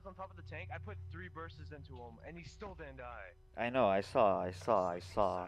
was on top of the tank, I put three bursts into him, and he still didn't die. I know. I saw. I saw. I saw.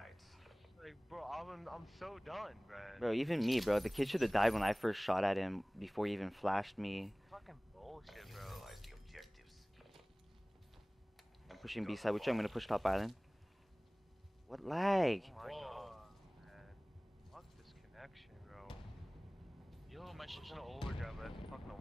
Like, bro, I'm, I'm so done, bro. Bro, even me, bro. The kid should have died when I first shot at him before he even flashed me. Fucking bullshit, bro. I'm pushing B side, which I'm gonna push top island. What lag? Oh my god, man. Fuck this connection, bro. Yo, my I'm shit's gonna overdrive, but it's fucking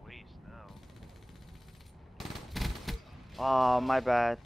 Oh, my bad.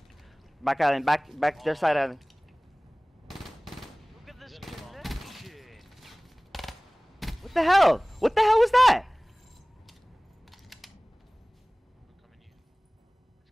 Back island. Back. Back their side island. Look at this Is it wrong? connection. What the hell? What the hell was that? I'm coming to you.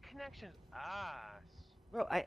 This connection's ass. Bro, I.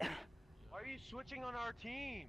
Why are you switching on our team?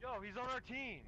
Yo, he's on our team.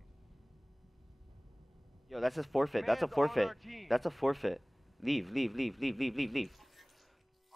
Yo, that's a forfeit. That's a forfeit. That's a forfeit. Leave, leave, leave, leave, leave, leave, leave.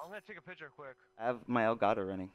I'm gonna take a picture quick. I have my Elgato running.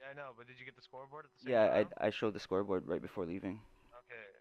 Yeah, I know, but did you get the scoreboard at the same Yeah, time? I, I showed the scoreboard right before leaving. Okay.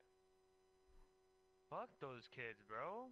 Fuck those kids, bro.